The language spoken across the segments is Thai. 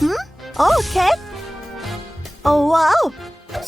หืมโอ้เค้กโอ้ว้าว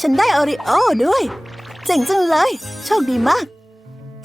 ฉันได้โอริโอด้วย เจ๋งจังเลย โชคดีมาก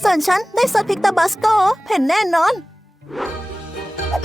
ส่วนฉันได้ซอสพริกตาบาสโกเผ็ดแน่นอน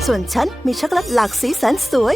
ส่วนฉันมีช็อกโกแลตหลากสีสันสวย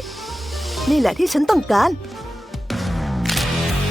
นี่แหละที่ฉันต้องการ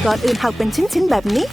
ก่อนอื่นหักเป็นชิ้น ๆ แบบนี้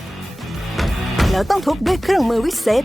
แล้วต้องทุบด้วยเครื่องมือวิเศษ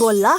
บนละ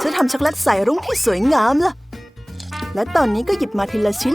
ฉันทำช็อกโกแลตใส่รุ้งที่สวยงามล่ะ และตอนนี้ก็หยิบมาทีละชิ้น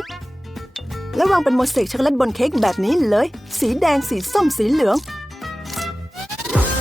แล้ววางเป็นโมเสกช็อกโกแลตบนเค้กแบบนี้เลย สีแดงสีส้มสีเหลือง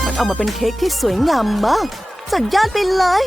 มันออกมาเป็นเค้กที่สวยงามมาก สุดยอดไปเลย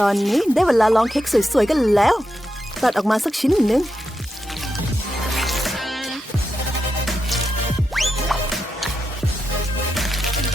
ตอนนี้ได้เวลาลองเค้กสวยๆกันแล้ว ตัดออกมาสักชิ้นหนึ่ง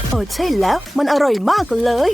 โอ้ใช่แล้วมันอร่อยมากเลย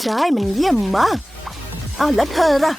ใช่มันเยี่ยมมาก เอาแล้วเธอล่ะ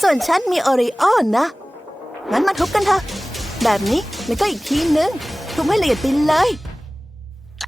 ส่วนฉันมีโอริโอนนะ งั้นมาทุบกันเถอะ แบบนี้แล้วก็อีกทีนึง ทุบให้ละเอียดไปเลย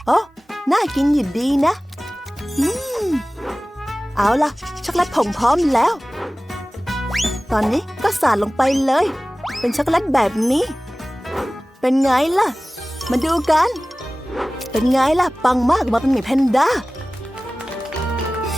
โอ้น่ากินอยู่ดีนะ อืม เอาล่ะ ช็อกโกแลตผงพร้อมแล้ว ตอนนี้ก็สาดลงไปเลย เป็นช็อกโกแลตแบบนี้ เป็นไงล่ะ มาดูกัน เป็นไงล่ะ ปังมากมาเป็นหมีแพนด้า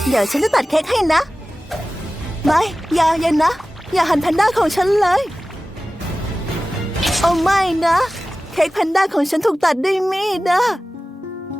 เดี๋ยวฉันจะตัดเค้กให้นะ ไม่ อย่าอย่านะ อย่าหันแพนด้าของฉันเลยโอ้ไม่นะ เค้กแพนด้าของฉันถูกตัดด้วยมีดนะ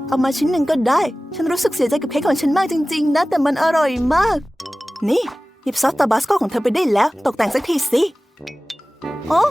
เอามาชิ้นหนึ่งก็ได้ ฉันรู้สึกเสียใจกับเค้กของฉันมากจริง ๆ นะ แต่มันอร่อยมาก นี่ หยิบซอสตาบาสโกของเธอไปได้แล้ว ตกแต่งสักทีสิโอ้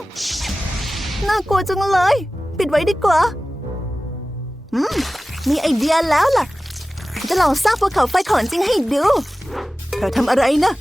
น่ากลัวจังเลย ปิดไว้ดีกว่า อืม มีไอเดียแล้วล่ะ จะลองสร้างภูเขาไฟของจริงให้ดู เธอทำอะไรนะ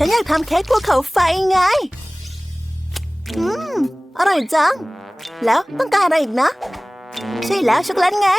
ฉันอยากทำเค้กภูเขาไฟไง อืม อร่อยจัง แล้วต้องการอะไรอีกนะ ใช่แล้วช็อกโกแลตไง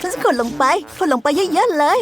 ฉันจะกดลงไปกดลงไปเยอะๆเลย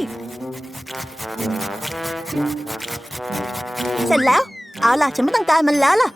เสร็จแล้ว เอาล่ะ ฉันไม่ต้องการมันแล้วล่ะ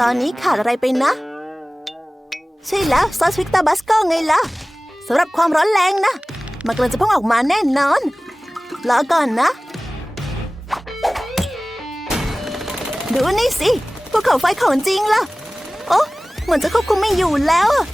ตอนนี้ขาดอะไรไปนะ ใช่แล้วซอสพริกตาบัสโกไงล่ะสำหรับความร้อนแรงนะ มันกำลังจะพุ่งออกมาแน่นอนรอก่อนนะ ดูนี่สิภูเขาไฟของจริงล่ะ โอ้เหมือนจะควบคุมไม่อยู่แล้วอะ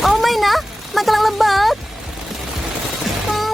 โอ้ไม่นะ มันกำลังระเบิด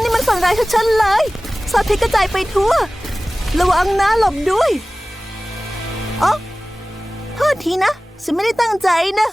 นี่มันฝันร้ายชัดๆเลยซอสพริกกระจายไปทั่ว ระวังนะหลบด้วยโอ้โทษทีนะ ฉันไม่ได้ตั้งใจนะ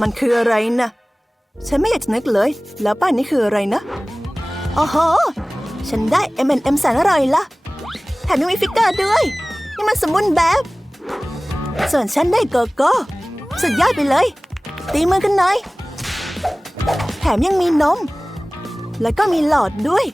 มันคืออะไรนะ ฉันไม่อยากจะนึกเลย แล้วป้านนี้คืออะไรนะ โอ้โห ฉันได้ M&M แสนอร่อยละแถมยังมีฟิกเกอร์ด้วย นี่มันสมบูรณ์แบบ ส่วนฉันได้โกโก้สุดยอดไปเลย ตีมือกันหน่อย แถมยังมีนม แล้วก็มีหลอดด้วย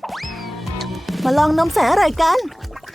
มาลองนมแสนอร่อยกัน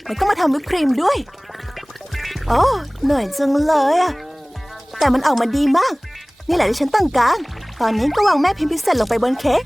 แล้วก็มาทำวิปครีมด้วย โอ้เหนื่อยจังเลยอะแต่มันออกมาดีมาก นี่แหละที่ฉันต้องการ ตอนนี้ก็วางแม่พิมพ์พิเศษลงไปบนเค้ก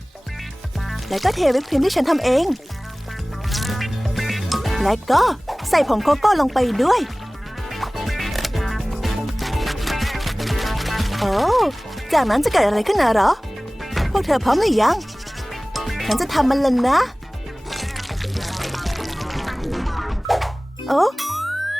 แล้วก็เทวิปครีมที่ฉันทำเอง และก็ใส่ผงโกโก้ลงไปด้วย โอ้ จากนั้นจะเกิดอะไรขึ้นนะหรอ พวกเธอพร้อมหรือยังฉันจะทำมันแล้วนะ โอ้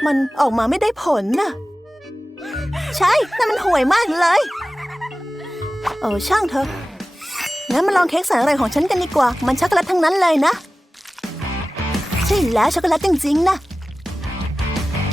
มันออกมาไม่ได้ผลน่ะ ใช่นั่นมันห่วยมากเลย โอ้ช่างเถอะงั้นมาลองเค้กแสนอร่อยของฉันกันดีกว่า มันช็อกโกแลตทั้งนั้นเลยนะ ใช่แล้วช็อกโกแลตจริงๆนะ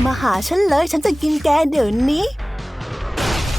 มาหาฉันเลยฉันจะกินแกเดี๋ยวนี้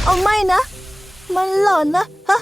เอาไม่นะ มันหล่อนนะฮะ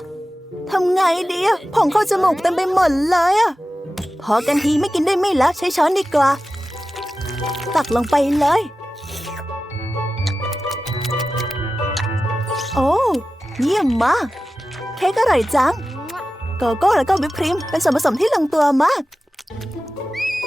ทำไงดีอะผงเข้าจมูกเต็มไปหมดเลยอะพอกันทีไม่กินได้ไม่แล้วใช้ช้อนดีกว่า ตักลงไปเลย โอ้เยี่ยมมาก เค้กอร่อยจัง โกโก้แล้วก็วิปครีมเป็นส่วนผสมที่ลงตัวมาก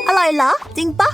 อร่อยเหรอ จริงปะ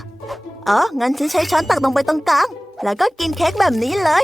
เอองั้นฉันใช้ช้อนตักลงไปตรงกลาง แล้วก็กินเค้กแบบนี้เลย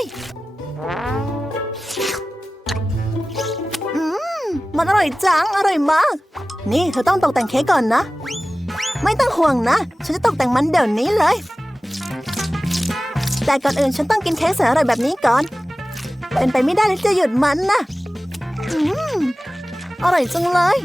อืม มันอร่อยจัง อร่อยมาก นี่เธอต้องตกแต่งเค้กก่อนนะ ไม่ต้องห่วงนะ ฉันจะตกแต่งมันเดี๋ยวนี้เลย แต่ก่อนอื่นฉันต้องกินเค้กแสนอร่อยแบบนี้ก่อน เป็นไปไม่ได้เลยจะหยุดมันนะอืม อร่อยจังเลย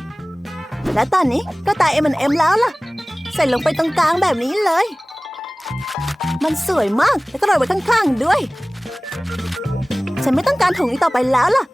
และตอนนี้ก็ตาย M&M แล้วล่ะ ใส่ลงไปตรงกลางแบบนี้เลย มันสวยมาก แล้วก็โรยไว้ข้างๆด้วย ฉันไม่ต้องการถุงอีกต่อไปแล้วล่ะ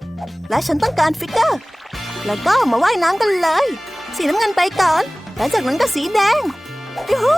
และฉันต้องการฟิกเกอร์ แล้วก็มาว่ายน้ำกันเลย สีน้ำเงินไปก่อนแล้วจากนั้นก็สีแดงยูฮู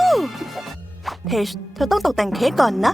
เพจเธอต้องตกแต่งเค้กก่อนนะ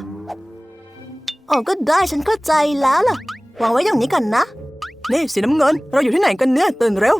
อ๋อก็ได้ฉันเข้าใจแล้วล่ะวางไว้อย่างนี้ก่อนนะ นี่สีน้ำเงิน เราอยู่ที่ไหนกันเนี่ยตื่นเร็ว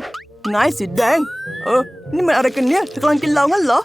ไงสีแดง เออ นี่มันอะไรกันเนี่ยเธอกำลังกินเรางั้นเหรอ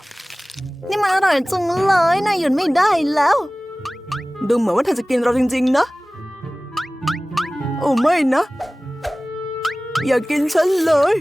นี่มันอร่อยจังเลยนะหยุดไม่ได้แล้ว ดูเหมือนว่าเธอจะกินเราจริง ๆ นะ โอ้ไม่นะ อย่ากินฉันเลย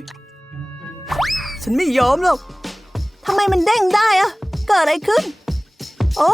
ฉันไม่ยอมหรอก ทำไมมันเด้งได้อะเกิดอะไรขึ้น โอ้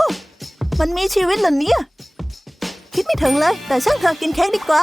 มันมีชีวิตเหรอเนี่ย คิดไม่ถึงเลย แต่ช่างเธอกินเค้กดีกว่า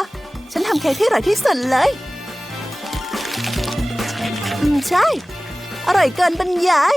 ฉันทำเค้กที่อร่อยที่สุดเลย อืมใช่ อร่อยเกินบรรยาย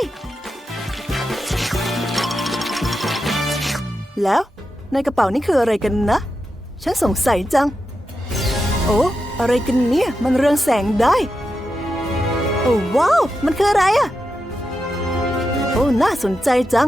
แล้วในกระเป๋านี่คืออะไรกันนะ ฉันสงสัยจัง โอ้อะไรกันเนี่ยมันเรืองแสงได้ โอ้ว้าว มันคืออะไรอะโอ้น่าสนใจจัง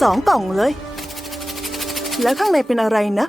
สองกล่องเลย แล้วข้างในเป็นอะไรนะ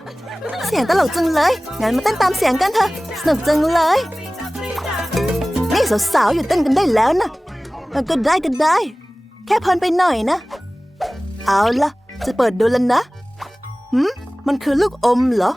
เสียงตลกจังเลย งั้นมาเต้นตามเสียงกันเถอะ สนุกจังเลย นี่สาวๆอยู่เต้นกันได้แล้วนะ ก็ได้ก็ได้ แค่เพลินไปหน่อยนะ เอาละจะเปิดดูแล้วนะหืมมันคือลูกอมเหรอ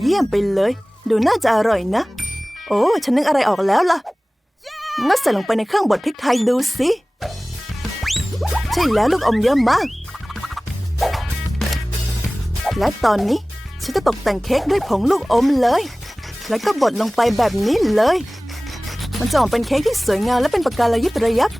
เยี่ยมไปเลย ดูน่าจะอร่อยนะ โอ้ฉันนึกอะไรออกแล้วล่ะงั้นใส่ลงไปในเครื่องบดพริกไทยดูสิ ใช่แล้วลูกอมเยอะมาก และตอนนี้ฉันจะตกแต่งเค้กด้วยผงลูกอมเลย แล้วก็บดลงไปแบบนี้เลย มันจะออกเป็นเค้กที่สวยงามและเป็นประการะยิบระยับ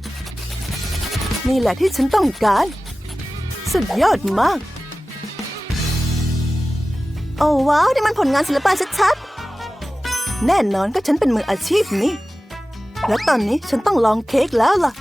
นี่แหละที่ฉันต้องการ สุดยอดมาก โอ้ว้าว นี่มันผลงานศิลปะชัดๆ แน่นอนก็ฉันเป็นมืออาชีพนี่ และตอนนี้ฉันต้องลองเค้กแล้วล่ะ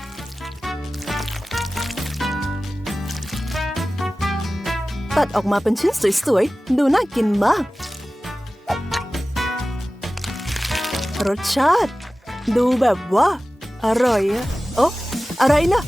ตัดออกมาเป็นชิ้นสวยๆ ดูน่ากินมาก รสชาติ ดูแบบว่า อร่อยอะโอ้อะไรนะ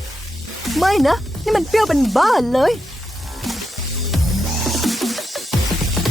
ไม่นะ นี่มันเปรี้ยวเป็นบ้าเลย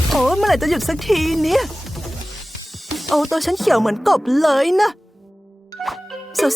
โอ้เมื่อไหร่จะหยุดสักทีเนี่ย โอ้ตัวฉันเขียวเหมือนกบเลยนะ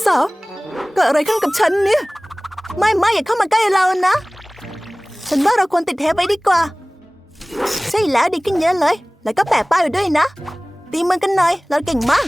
สาวๆเกิดอะไรขึ้นกับฉันเนี่ย ไม่ไม่อย่าเข้ามาใกล้เรานะ ฉันว่าเราควรติดเทปไว้ดีกว่า ใช่แล้วดีขึ้นเยอะเลย แล้วก็แปะป้ายไว้ด้วยนะ ตีมือกันหน่อย เราเก่งมาก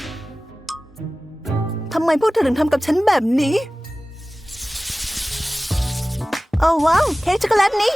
ทำไมพวกเธอถึงทำกับฉันแบบนี้ โอ้ว้าว เค้กช็อกโกแลตนี่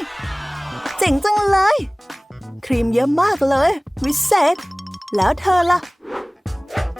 เจ๋งจังเลย ครีมเยอะมากเลย วิเศษ แล้วเธอล่ะ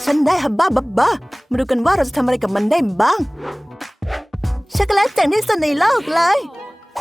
ฉันได้ฮับบ้าบับบ้ามาดูกันว่าเราจะทำอะไรกับมันได้บ้าง ช็อกโกแลตเจ๋งที่สุดในโลกเลย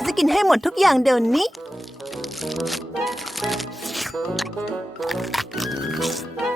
จะกินให้หมดทุกอย่างเดี๋ยวนี้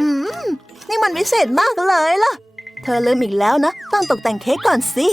อืม นี่มันวิเศษมากเลยล่ะ เธอลืมอีกแล้วนะ ต้องตกแต่งเค้กก่อนสิ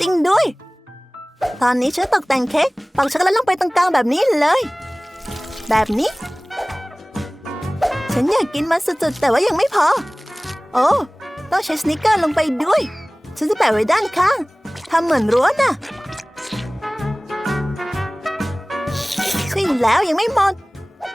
จริงด้วย ตอนนี้ฉันตกแต่งเค้กปักช็อกโกแลตลงไปตรงกลางแบบนี้เลย แบบนี้ ฉันอยากกินมันสุดๆ แต่ว่ายังไม่พอ โอ้ต้องใช้สนิกเกอร์ลงไปด้วย ฉันจะแปะไว้ด้านข้างทำเหมือนรั้วน่ะใช่แล้วยังไม่หมด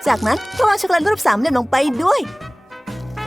จากนั้นก็วางช็อกโกแลตรูปสามเหลี่ยมลงไปด้วย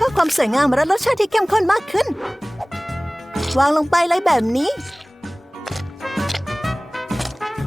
พื่อความสวยงามและรสชาติที่เข้มข้นมากขึ้น วางลงไปเลยแบบนี้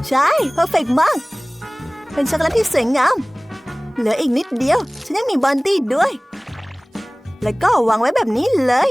ใช่เพอร์เฟกมาก เป็นช็อกโกแลตที่สวยงาม เหลืออีกนิดเดียว ฉันยังมีบอนตี้ด้วย แล้วก็วางไว้แบบนี้เลย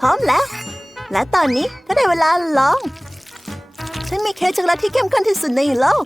พร้อมแล้ว และตอนนี้ก็ได้เวลาลอง ฉันมีเค้กช็อกโกแลตที่เข้มข้นที่สุดในโลก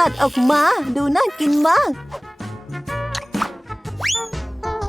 ตัดออกมา ดูน่ากินมาก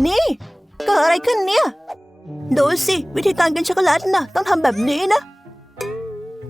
นี่เกิดอะไรขึ้นเนี่ย ดูสิ วิธีการกินช็อกโกแลตนะต้องทำแบบนี้นะ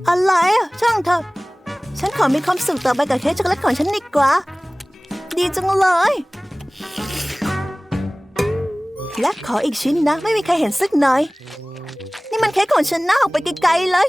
อะไรอะช่างเถอะ ฉันขอมีความสุขต่อไปกับเค้กช็อกโกแลตของฉันดีกว่า ดีจังเลย และขออีกชิ้นนะ ไม่มีใครเห็นสักหน่อย นี่มันเค้กของฉันน่าออกไปไกลๆเลย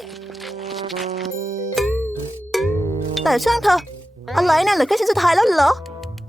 แต่ช่างเถอะ อะไรนะเหลือแค่ชิ้นสุดท้ายแล้วเหรอ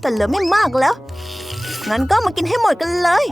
แต่เหลือไม่มากแล้ว งั้นก็มากินให้หมดกันเลย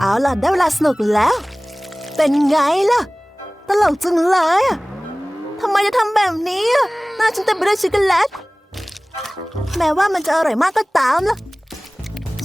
เอาล่ะได้เวลาสนุกแล้ว เป็นไงล่ะ ตลกจังเลยอะทำไมจะทำแบบนี้อะหน้าฉันเต็มไปด้วยช็อกโกแลต แม้ว่ามันจะอร่อยมากก็ตามล่ะ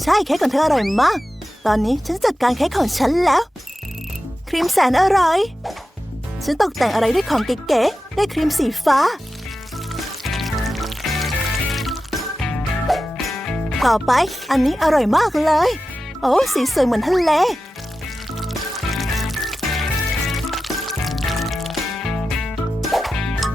ใช่เค้กของเธออร่อยมาก ตอนนี้ฉันจะจัดการเค้กของฉันแล้ว ครีมแสนอร่อย ฉันตกแต่งอะไรด้วยของเก๋ๆได้ครีมสีฟ้า ต่อไปอันนี้อร่อยมากเลย โอ้สีสวยเหมือนทะเล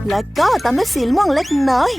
แล้วก็ตามด้วยสีม่วงเล็กน้อย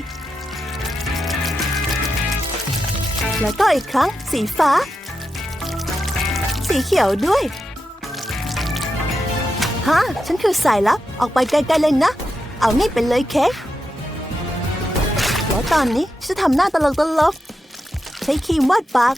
แล้วก็อีกครั้งสีฟ้า สีเขียวด้วย ฮะ ฉันคือสายลับ ออกไปไกลๆเลยนะ เอานี่เป็นเลยเค้กแล้วตอนนี้ฉันทำหน้าตลกๆใช้ครีมวาดปาก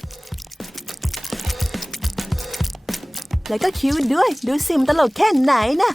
แล้วก็คิ้วด้วย ดูสิมตลกแค่ไหนนะ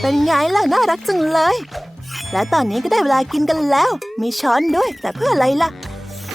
เป็นไงล่ะ น่ารักจังเลย และตอนนี้ก็ได้เวลากินกันแล้ว มีช้อนด้วย แต่เพื่ออะไรล่ะ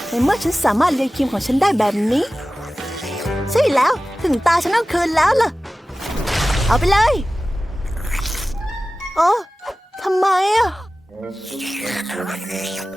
ในเมื่อฉันสามารถเลียครีมของฉันได้แบบนี้ ใช่แล้วถึงตาฉันเอาคืนแล้วล่ะ เอาไปเลย โอ้ทำไมอะ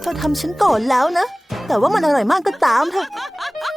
เธอทำฉันโกรธแล้วนะ แต่ว่ามันอร่อยมากก็ตามเถอะ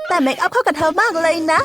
แต่เมคอัพเข้ากับเธอมากเลยนะ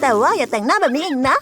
แต่ว่าอย่าแต่งหน้าแบบนี้อีกนะ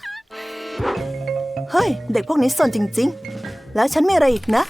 เฮ้ย เด็กพวกนี้สนจริง ๆ แล้วฉันไมีอะไรอีกนะ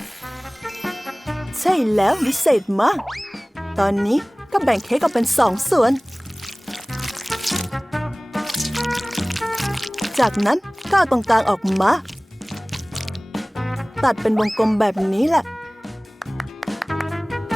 ใช่แล้ววิเศษมาก ตอนนี้ก็แบ่งเค้กออกเป็นสองส่วน จากนั้นก็เอาตรงกลางออกมา ตัดเป็นวงกลมแบบนี้แหละ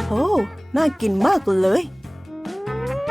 โอ้ น่ากินมากเลย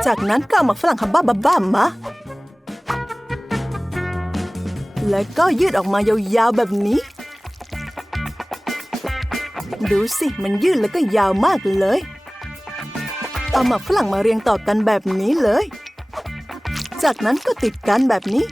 จากนั้นก็เอาหมักฝรั่งคัมบ้าบ้ามา แล้วก็ยืดออกมายาวๆแบบนี้ ดูสิมันยืดแล้วก็ยาวมากเลย เอาหมักฝรั่งมาเรียงต่อกันแบบนี้เลยจากนั้นก็ติดกันแบบนี้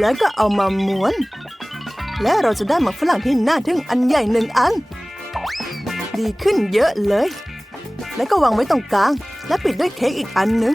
แล้วก็เอามาม้วน และเราจะได้หมักฝรั่งที่น่าทึ่งอันใหญ่หนึ่งอัน ดีขึ้นเยอะเลย แล้วก็วางไว้ตรงกลาง และปิดด้วยเค้กอีกอันหนึ่ง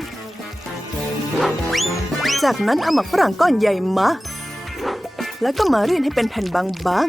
จากนั้นเอาหมักฝรั่งก้อนใหญ่มา แล้วก็มารีดให้เป็นแผ่นบาง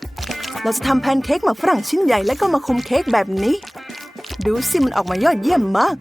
ๆ เราจะทำแพนเค้กหมักฝรั่งชิ้นใหญ่แล้วก็มาคุมเค้กแบบนี้ ดูสิมันออกมายอดเยี่ยมมาก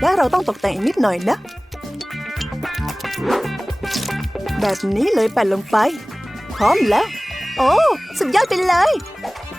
และเราต้องตกแต่งอีกนิดหน่อยนะ แบบนี้เลยแปะลงไป พร้อมแล้ว โอ้สุดยอดไปเลย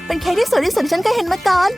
เป็นเค้กที่สวยที่สุดที่ฉันเคยเห็นมาก่อน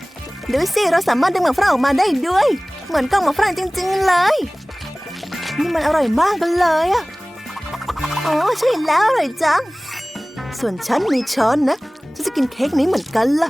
ดูสิเราสามารถดึงหมากฝรั่งออกมาได้ด้วย เหมือนกล่องหมากฝรั่งจริง ๆ เลยนี่มันอร่อยมากกันเลยอะโอ้ใช่แล้วอร่อยจัง ส่วนฉันมีช้อนนะฉันจะกินเค้กนี้เหมือนกันล่ะ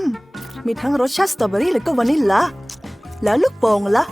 มมีทั้งรสชาติสตรอเบอรี่และก็วานิลลาแล้วลูกโป่งล่ะ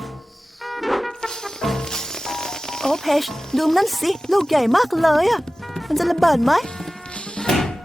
เพชดูนั่นสิลูกใหญ่มากเลยอะ มันจะระเบิดไหม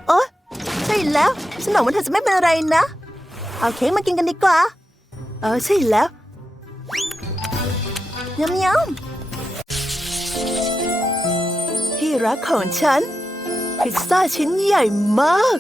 โอ้ใช่แล้วฉันหวังว่าเธอจะไม่เป็นอะไรนะ เอาเค้กมากินกันดีกว่า เออใช่แล้วยำยำที่รักของฉัน พิซซ่าชิ้นใหญ่มาก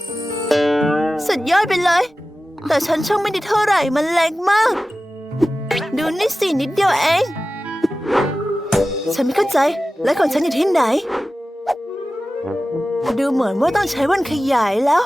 สุดยอดไปเลย แต่ฉันช่างไม่ได้เท่าไหร่มันเล็กมาก ดูนี่สินิดเดียวเอง ฉันไม่เข้าใจ และของฉันอยู่ที่ไหน ดูเหมือนว่าต้องใช้วันขยายแล้ว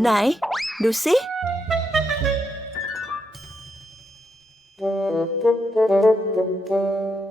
ไหน ดูสิ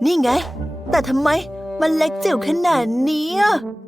นี่ไง แต่ทำไมมันเล็กจิ๋วขนาดนี้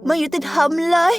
ไม่ยุติธรรมเลย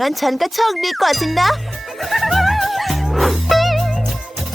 งั้นฉันก็โชคดีกว่าสินะ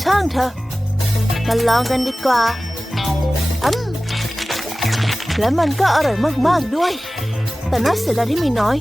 ช่างเถอ มาลองกันดีกว่าอืมและมันก็อร่อยมากๆด้วย แต่น่าเสียดายที่มีน้อย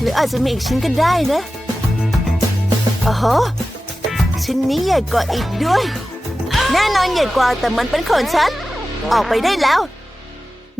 หรืออาจจะมีอีกชิ้นก็ได้นะโอ้โหชิ้นนี้ใหญ่กว่าอีกด้วย แน่นอนใหญ่กว่าแต่มันเป็นของฉัน ออกไปได้แล้ว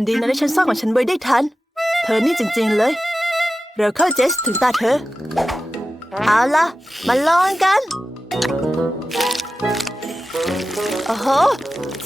ดีนะที่ฉันซ่อนของฉันไว้ได้ทัน เธอนี่จริงๆเลยเร็วเข้าเจสถึงตาเธอ เอาล่ะ มาลองกัน โอ้โห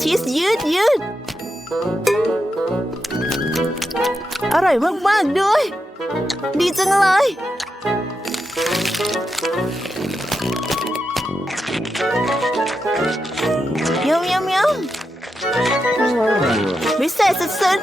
ชีสยืดยืด อร่อยมาก ๆ ด้วย ดีจังเลย เยี่ยมเยี่ยมเยี่ยมวิเศษสุด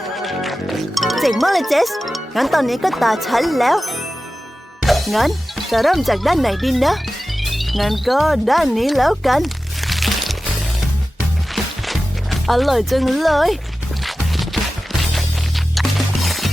ๆ เจ๋งมากเลยเจส งั้นตอนนี้ก็ตาฉันแล้ว งั้นจะเริ่มจากด้านไหนดีนะ งั้นก็ด้านนี้แล้วกัน อร่อยจังเลย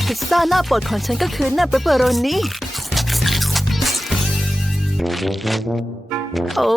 พิซซ่าหน้าโปรดของฉันก็คือหน้าเปปเปอโรนีโอ้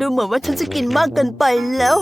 ดูเหมือนว่าฉันจะกินมากเกินไปแล้ว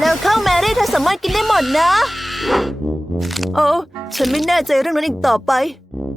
แล้วข้าวแมรี่เธอสามารถกินได้หมดนะ โอ้ฉันไม่แน่ใจเรื่องนั้นอีกต่อไป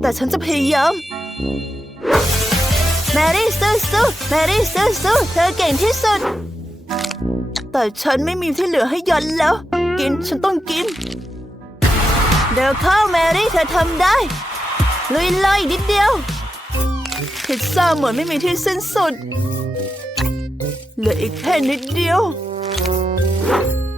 แต่ฉันจะพยายาม แมรี่สู้สู้แมรี่สู้สู้เธอเก่งที่สุด แต่ฉันไม่มีที่เหลือให้ยันแล้ว กินฉันต้องกิน เดี๋ยวเข้าแมรี่เธอทำได้ ลุยเลยนิดเดียว พิซซ่าเหมือนไม่มีที่สิ้นสุด เหลืออีกแค่นิดเดียว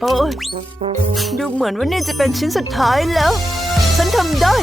โอ้ยดูเหมือนว่านี่จะเป็นชิ้นสุดท้ายแล้ว ฉันทำได้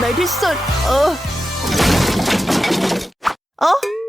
ในที่สุด เออโอ้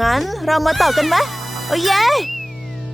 งั้นเรามาต่อกันไหมโอ้เย้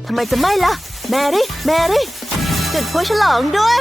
ทำไมจะไม่ล่ะ แมรี่ แมรี่ จุดพลุฉลองด้วย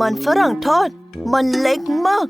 มันฝรั่งทอด มันเล็กมาก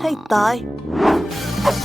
ให้ตาย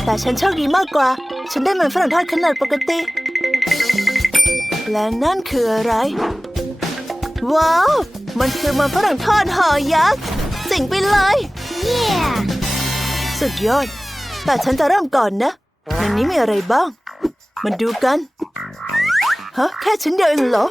แต่ฉันโชคดีมากกว่า ฉันได้มันฝรั่งทอดขนาดปกติ และนั่นคืออะไร ว้าว มันคือมันฝรั่งทอดห่อยักษ์เจ๋งไปเลย Yeah! สุดยอด แต่ฉันจะเริ่มก่อนนะในนี้มีอะไรบ้าง มาดูกัน ฮะ แค่ชิ้นเดียวเองเหรอ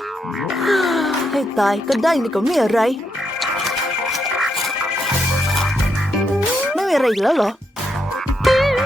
ให้ตายก็ได้นี่ก็ไม่อะไร ไม่มีอะไรอีกแล้วเหรอ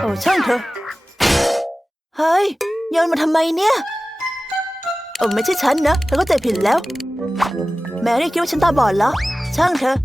โอ้ช่างเถอะ เฮ้ยโยนมาทำไมเนี่ยเออไม่ใช่ฉันนะเธอก็ใจผิดแล้ว แมรี่คิดว่าฉันตาบอดเหรอ ช่างเถอะ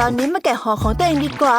ตอนนี้มาแกะห่อของตัวเองดีกว่า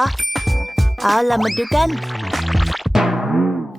เอาล่ะมาดูกัน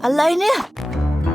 อะไรเนี่ย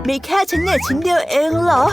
มีแค่ชิ้นใหญ่ชิ้นเดียวเองเหรอ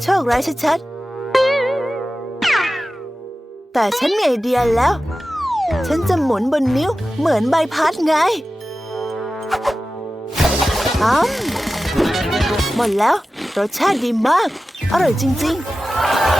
โชคร้ายชัดๆ แต่ฉันมีไอเดียแล้ว ฉันจะหมุนบนนิ้วเหมือนใบพัดไงอ้มหมดแล้ว รสชาติดีมาก อร่อยจริง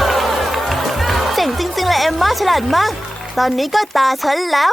ๆ เจ๋งจริงๆเลยเอมมาฉลาดมาก ตอนนี้ก็ตาฉันแล้ว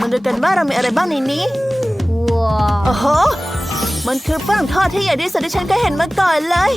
มาดูกันว่าเรามีอะไรบ้างในนี้ Wow! โอ้โห มันคือฝรั่งทอดที่ใหญ่ที่สุดที่ฉันเคยเห็นมาก่อนเลย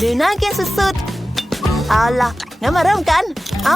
ดูน่ากินสุดๆ เอาล่ะ งั้นมาเริ่มกันอ้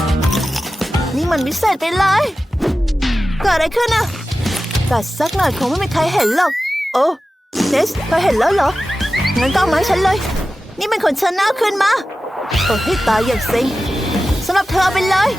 ำนี่มันพิเศษไปเลยเกิดอะไรขึ้นอะกัดสักหน่อยคงไม่มีใครเห็นหรอก โอ้เนสเธอเห็นแล้วเหรอ งั้นก็เอามาให้ฉันเลย นี่เป็นของฉันนะเอาขึ้นมาโอ้ให้ตายอย่างสิงสำหรับเธอเอาไปเลย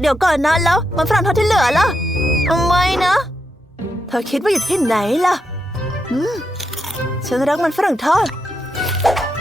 เดี๋ยวก่อนนะแล้ว มันฝรั่งทอดที่เหลือล่ะทำไมนะ เธอคิดว่าอยู่ที่ไหนล่ะอืมฉันรักมันฝรั่งทอด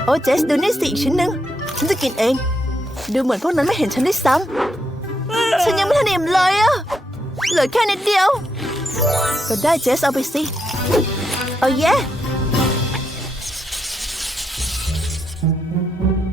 โอ้เจสดูนี่สิอีกชิ้นหนึ่งฉันจะกินเอง ดูเหมือนพวกนั้นไม่เห็นฉันได้วยซ้ำฉันยังไม่ทันอิ่มเลยอะเหลือแค่นิดเดียว ก็ได้เจสเอาไปสิเอาเย้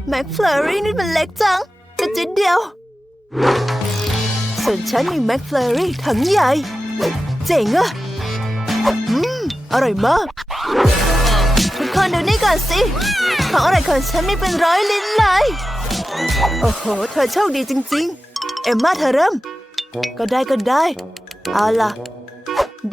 แม็กฟลอรี่นี่มันเล็กจังกระจิดเดียว ส่วนฉันมีแม็กฟลอรี่ถังใหญ่ เจ๋งอะอืม อร่อยมาก ทุกคนดูนี่ก่อนสิ ของอร่อยของฉันไมีเป็นร้อยลิ้นเลย โอ้โห เธอโชคดีจริง ๆ เอ็มมาเธอเริ่ม ก็ได้ก็ได้ เอาล่ะ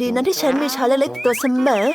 ดีนะที่ฉันมีช้อนเล็กๆตัวเสมอ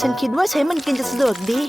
ฉันคิดว่าใช้มันกินจะสะดวกดี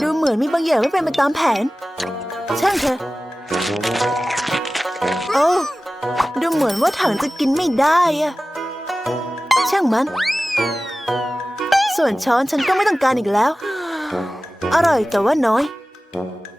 ดูเหมือนมีบางอย่างไม่เป็นไปตามแผน ช่างเถอะ โอ้ดูเหมือนว่าถังจะกินไม่ได้อะช่างมัน ส่วนช้อนฉันก็ไม่ต้องการอีกแล้ว อร่อยแต่ว่าน้อย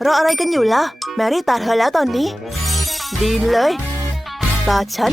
รออะไรกันอยู่ล่ะ แมรี่ตาเธอแล้วตอนนี้ ดีเลย ตาฉัน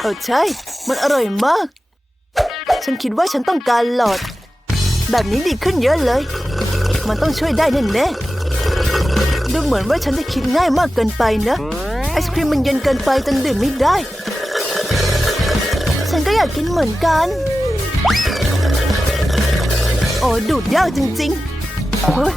โอ้ใช่ มันอร่อยมาก ฉันคิดว่าฉันต้องการหลอด แบบนี้ดีขึ้นเยอะเลย มันต้องช่วยได้แน่ๆ ดูเหมือนว่าฉันจะคิดง่ายมากเกินไปนะ ไอศครีมมันเย็นเกินไปจนดื่มไม่ได้อยากกินเหมือนกัน โอ้ดูดยากจริงๆเฮ้ย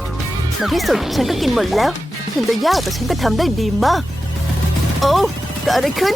ในที่สุดฉันก็กินหมดแล้ว ถึงจะยากแต่ฉันก็ทำได้ดีมาก โอ้เกิดอะไรขึ้น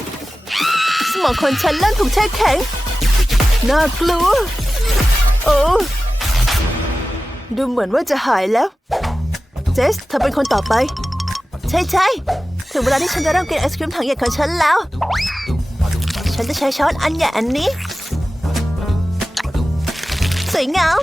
สมองคนฉันเริ่มถูกแช่แข็ง น่ากลัว โอ้ดูเหมือนว่าจะหายแล้ว เจสเธอเป็นคนต่อไป ใช่ใช่ถึงเวลาที่ฉันจะเริ่มกินไอศครีมถังใหญ่ของฉันแล้ว ฉันจะใช้ช้อนอันใหญ่อันนี้ สวยงาม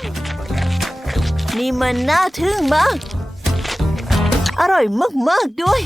นี่มันน่าทึ่งมาก อร่อยมากๆด้วย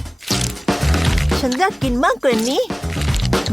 ฉันอยากกินมากกว่านี้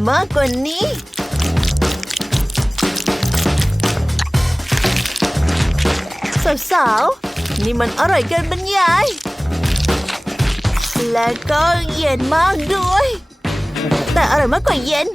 มากกว่านี้ สาวๆ นี่มันอร่อยเกินบรรยาย และก็เย็นมากด้วย แต่อร่อยมากกว่าเย็น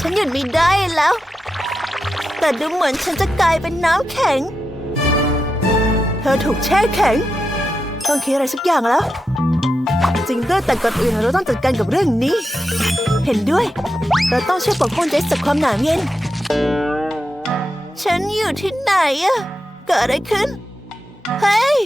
ฉันหยุดไม่ได้แล้ว แต่ดูเหมือนฉันจะกลายเป็นน้ำแข็ง เธอถูกแช่แข็ง ต้องคิดอะไรสักอย่างแล้ว จริงด้วยแต่ก่อนอื่นเราต้องจัดการกับเรื่องนี้ เห็นด้วย เราต้องช่วยปกป้องเจสจากความหนาวเย็น ฉันอยู่ที่ไหนอะ เกิดอะไรขึ้น เฮ้ย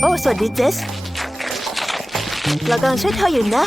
โอ้ สวัสดีเจส เรากำลังช่วยเธออยู่นะ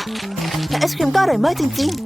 และไอศครีมก็อร่อยมากจริงๆ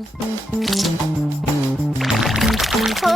โอ้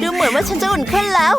ดูเหมือนว่าฉันจะอุ่นขึ้นแล้ว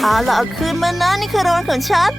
เอาล่ะเอาคืนมานะนี่คือรางวัลของฉัน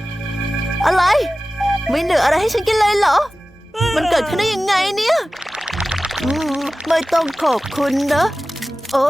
อะไร ไม่เหลืออะไรให้ฉันกินเลยเหรอ มันเกิดขึ้นได้ยังไงเนี่ย อืม ไม่ต้องขอบคุณนะ โอ้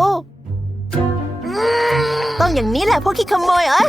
ต้องอย่างนี้แหละพวกขี้ขโมยเอ้ย